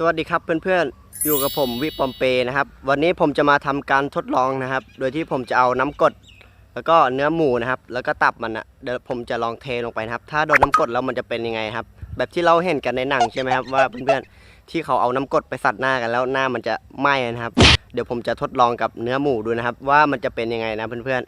สวัสดีครับเพื่อนๆ อยู่กับผมวิปอมเปนะครับ วันนี้ผมจะมาทำการทดลองนะครับ โดยที่ผมจะเอาน้ำกรดแล้วก็เนื้อหมูนะครับ แล้วก็ตับมันอะเดี๋ยวผมจะลองเทลงไปนะครับ ถ้าโดนน้ำกรดแล้วมันจะเป็นยังไงครับ แบบที่เราเห็นกันในหนังใช่ไหมครับว่าเพื่อนๆที่เขาเอาน้ำกรดไปสัดหน้ากันแล้วหน้ามันจะไหม้นะครับ เดี๋ยวผมจะทดลองกับเนื้อหมูดูนะครับ ว่ามันจะเป็นยังไงนะเพื่อน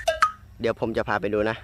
ๆ เดี๋ยวผมจะพาไปดูนะ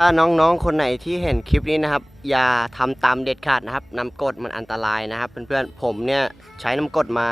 ถ้าน้องๆ คนไหนที่เห็นคลิปนี้นะครับ อย่าทำตามเด็ดขาดนะครับ น้ำกรดมันอันตรายนะครับ เพื่อนๆ ผมเนี่ยใช้น้ำกรดมา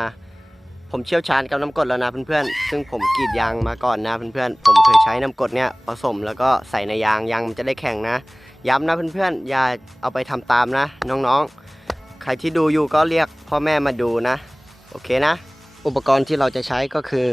ผมเชี่ยวชาญกับน้ำกรดแล้วนะเพื่อนๆ ซึ่งผมกรีดยางมาก่อนนะเพื่อนๆ ผมเคยใช้น้ำกรดเนี่ยผสมแล้วก็ใส่ในยางยางมันจะได้แข็งนะ ย้ำนะเพื่อนๆ อย่าเอาไปทำตามนะ น้องๆ ใครที่ดูอยู่ก็เรียกพ่อแม่มาดูนะ โอเคนะ อุปกรณ์ที่เราจะใช้ก็คือ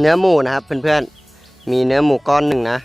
เนื้อหมูนะครับเพื่อนๆ มีเนื้อหมูก้อนหนึ่งนะ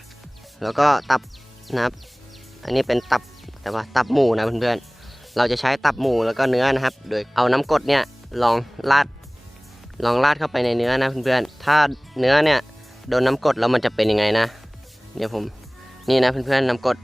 แล้วก็ตับนะครับ อันนี้เป็นตับแต่ว่าตับหมูนะเพื่อนๆ เราจะใช้ตับหมูแล้วก็เนื้อนะครับ โดยเอาน้ำกดเนี่ยลองราดลองราดเข้าไปในเนื้อนะเพื่อนๆ ถ้าเนื้อเนี่ยโดนน้ำกดแล้วมันจะเป็นยังไงนะ เดี๋ยวผมนี่นะเพื่อนๆน้ำกด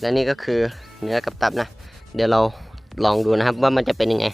และนี่ก็คือเนื้อกับตับนะ เดี๋ยวเราลองดูนะครับว่ามันจะเป็นยังไง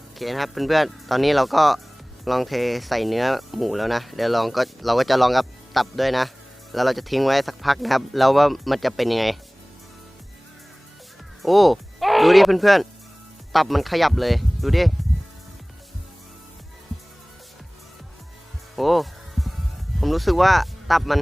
โอเคนะครับเพื่อนๆ ตอนนี้เราก็ ลองเทใส่เนื้อหมูแล้วนะ เดี๋ยวลองก็เราก็จะลองกับตับด้วยนะ แล้วเราจะทิ้งไว้สักพักนะครับ แล้วว่ามันจะเป็นยังไง โอ้ดูดิเพื่อนๆ ตับมันขยับเลย ดูดิ โอ้ผมรู้สึกว่าตับมัน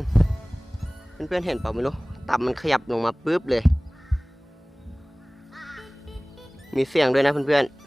เพื่อนๆเห็นเปล่าไม่รู้ ตับมันขยับลงมาปุ๊บเลย มีเสียงด้วยนะเพื่อนๆ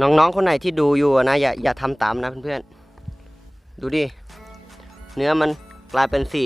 น้องๆคนไหนที่ดูอยู่นะอย่าอย่าทำตามนะเพื่อนๆดูดิ เนื้อมันกลายเป็นสี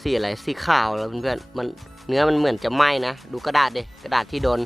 สีอะไรสีขาวแล้วเพื่อนๆมันเนื้อมันเหมือนจะไหม้นะ ดูกระดาษดิกระดาษที่โดน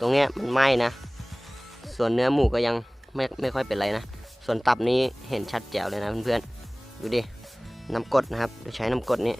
ตรงเนี้ยมันไหม้นะ ส่วนเนื้อหมูก็ยังไม่ไม่ค่อยเป็นไรนะ ส่วนตับนี้เห็นชัดแจ๋วเลยนะเพื่อนๆดูดิน้ำกดนะครับดี๋ยวใช้น้ำกดนี้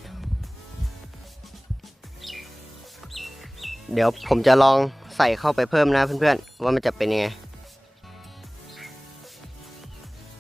เดี๋ยวผมจะลอง ส่เข้าไปเพิ่มนะเพื่อนๆ ว่ามันจะเป็นยังไง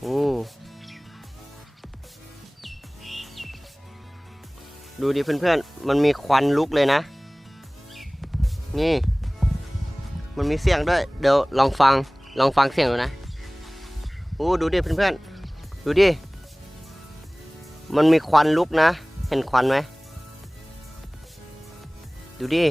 โอ้ดูดิเพื่อนๆ มันมีควันลุกเลยนะ นี่ มันมีเสียงด้วย เดี๋ยวลองฟัง ลองฟังเสียงดูนะโอ้ดูดิเพื่อนๆ ดูดิ มันมีควันลุกนะ เห็นควันไหม ดูดิ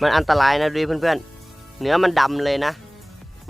มันอันตรายนะดูดิเพื่อนๆ เนื้อมันดำเลยนะ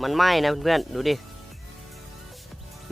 มันไหม้นะเพื่อนๆ ดูดิ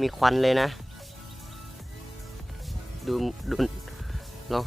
มีควันเลยนะ ดูดูลอง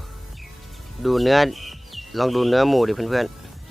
ดูเนื้อ ลองดูเนื้อหมูดิเพื่อน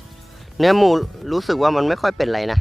ๆ เนื้อหมูรู้สึกว่ามันไม่ค่อยเป็นไรนะ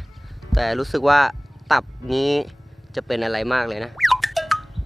แต่รู้สึกว่าตับนี้จะเป็นอะไรมากเลยนะ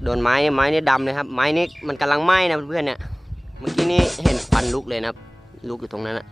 โดนไม้ไม้นี่ดำเลยครับ ไม้นี่มันกำลังไหม้นะเพื่อนๆเนี่ย เมื่อกี้นี่เห็นควันลุกเลยนะครับ ลุกอยู่ตรงนั้นอะ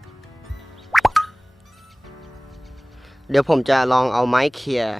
เดี๋ยวผมจะลองเอาไม้เคลียร์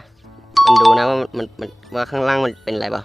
มันดูนะว่ามันมันว่าข้างล่างมันเป็นอะไรเปล่า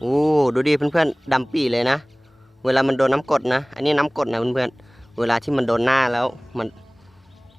โอ้ดูดิเพื่อนๆดำปีเลยนะ เวลามันโดนน้ำกรดนะ อันนี้น้ำกรดนะเพื่อนๆ เวลาที่มันโดนหน้าแล้วมัน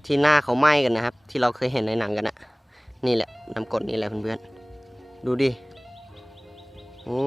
ที่หน้าเขาไหม้กันนะครับ ที่เราเคยเห็นในหนังกันอะนี่แหละน้ำกรดนี่แหละเพื่อนๆ ดูดิ โอ้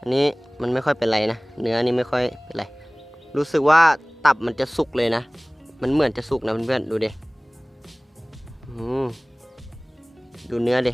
อันนี้มันไม่ค่อยเป็นไรนะ เนื้อนี่ไม่ค่อยเป็นไร รู้สึกว่าตับมันจะสุกเลยนะ มันเหมือนจะสุกนะเพื่อนๆ ดูดิ ดูเนื้อดิ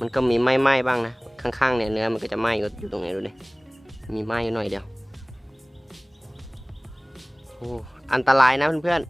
มันก็มีไหม้ๆบ้างนะ ข้างๆเนี่ยเนื้อมันก็จะไหม้อยู่ตรงไหนดูดิ มีไหม้อยู่หน่อยเดียว โอ้อันตรายนะเพื่อน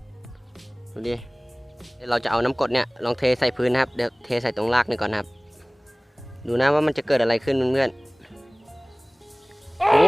ๆ ดูดิเดี๋ยวเราจะเอาน้ำกรดเนี่ยลองเทใส่พื้นนะครับ เดี๋ยวเทใส่ตรงรากนี่ก่อนนะครับ ดูนะว่ามันจะเกิดอะไรขึ้นเพื่อนๆ โอ้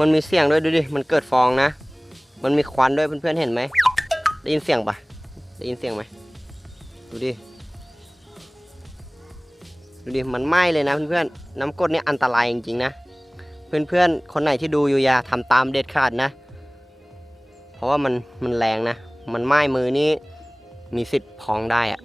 มันมีเสียงด้วยดูดิ มันเกิดฟองนะ มันมีควันด้วยเพื่อนๆ เห็นไหม ได้ยินเสียงปะได้ยินเสียงไหม ดูดิ ดูดิ มันไหม้เลยนะเพื่อนๆ น้ำกรดเนี่ยอันตรายจริงๆนะ เพื่อนๆ คนไหนที่ดูอยู่อย่าทำตามเด็ดขาดนะ เพราะว่ามันมันแรงนะ มันไหม้มือนี่มีสิทธิ์พองได้อะ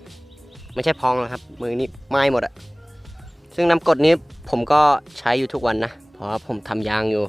ไม่ใช่พองนะครับ มือนี่ไหม้หมดอะซึ่งน้ำกรดนี้ผมก็ใช้อยู่ทุกวันนะ เพราะว่าผมทำยางอยู่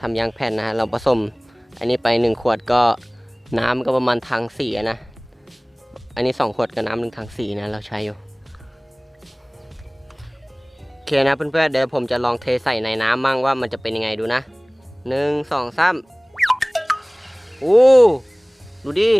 ทำยางแผ่นนะฮะเราผสมอันนี้ไปหนึ่งขวดก็น้ำก็ประมาณทางสี่นะ อันนี้สองขวดกับน้ำหนึ่งทางสีนะ เราใช้อยู่โอเคนะเพื่อนๆเดี๋ยวผมจะลองเทใส่ในน้ำมั่งว่ามันจะเป็นยังไงดูนะหนึ่งสองสามโอ้ดูดิ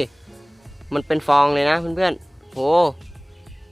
มันเป็นฟองเลยนะเพื่อนๆโห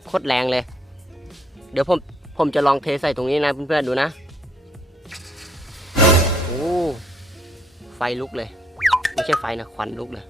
โคตรแรงเลย เดี๋ยวผมผมจะลองเทใส่ตรงนี้นะเพื่อนๆดูนะโอ้ไฟลุกเลย ไม่ใช่ไฟนะควันลุกเลย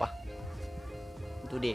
ว้าดูดิ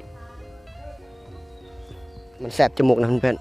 มันแสบจมูกนะเพื่อน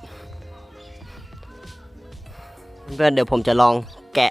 เพื่อนเดี๋ยวผมจะลองแกะ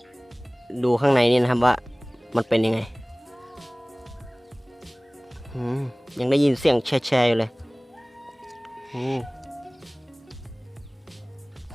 ดูข้างในนี่นะครับว่ามันเป็นยังไงยังได้ยินเสียงแช่ๆอยู่เลย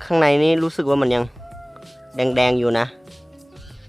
ข้างในนี่รู้สึกว่ามันยัง แดงๆอยู่นะ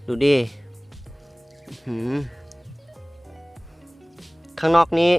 ดูดิข้างนอกนี้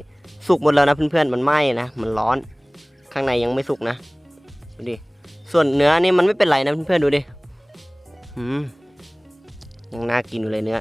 สุกหมดแล้วนะเพื่อนๆ มันไหม้นะ มันร้อน ข้างในยังไม่สุกนะ ดูดิ ส่วนเนื้อนี่มันไม่เป็นไรนะเพื่อนๆดูดิอืมยังน่ากินอยู่เลยเนื้อ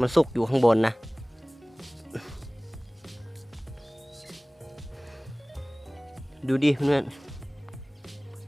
มันสุกอยู่ข้างบนนะดูดิเพื่อน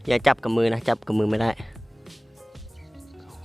อย่าจับกับมือนะ จับกับมือไม่ได้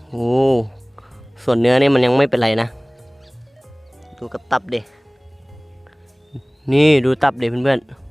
โอ้ ส่วนเนื้อนี่มันยังไม่เป็นไรนะ ดูกับตับเด็นี่ดูตับเด็เพื่อนๆ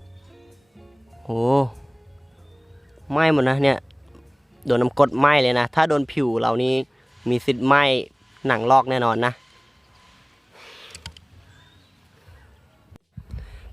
โอ้ไหม้หมดนะเนี่ย โดนน้ำกรดไหม้เลยนะ ถ้าโดนผิวเรานี่มีสิทธิ์ไหม้หนังลอกแน่นอนนะ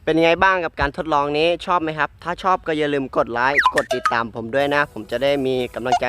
เป็นยังไงบ้างกับการทดลองนี้ชอบไหมครับ ถ้าชอบก็อย่าลืมกดไลค์กดติดตามผมด้วยนะ ผมจะได้มีกำลังใจ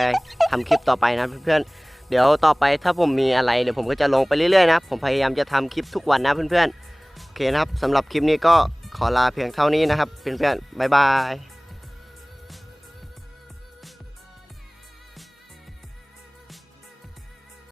ทำคลิปต่อไปนะเพื่อนๆ เดี๋ยวต่อไปถ้าผมมีอะไรเดี๋ยวผมก็จะลงไปเรื่อยๆนะ ผมพยายามจะทำคลิปทุกวันนะเพื่อนๆ โอเคนะครับสำหรับคลิปนี้ก็ ขอลาเพียงเท่านี้นะครับเพื่อนๆบ๊ายบาย